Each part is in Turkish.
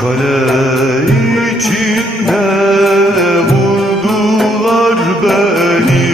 Kale içinde vurdular beni.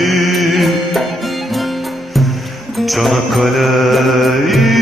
Çanakkale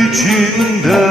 içinde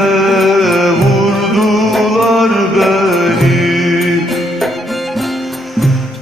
vurdular beni.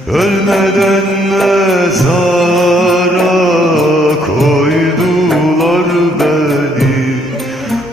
Ölmeden mezara koydular beni.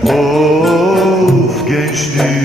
Of gençliğim.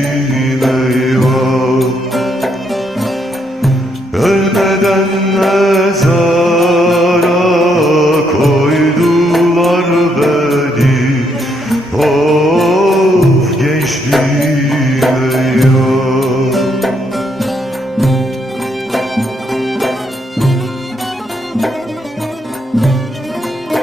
Ölmeden mezara koydular beni. Of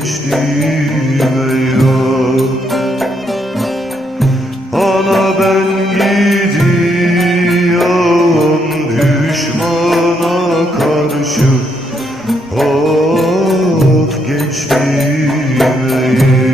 gençliğime yar Ana ben gidiyorum düşmana karşı. Of gençliğime yar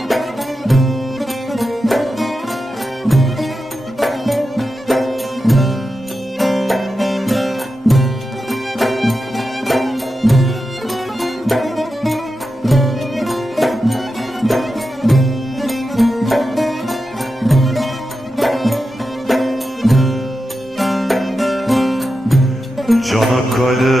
Çanakkale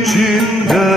içinde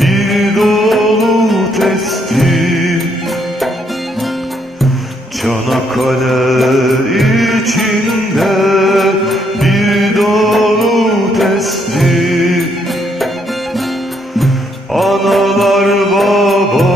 bir dolu testi. Çanakkale içinde bir dolu testi. Analar babalar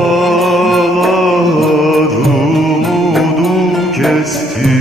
umudu kesti.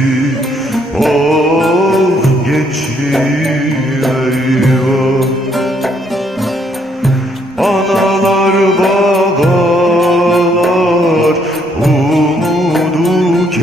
Of gençlik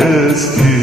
hestia.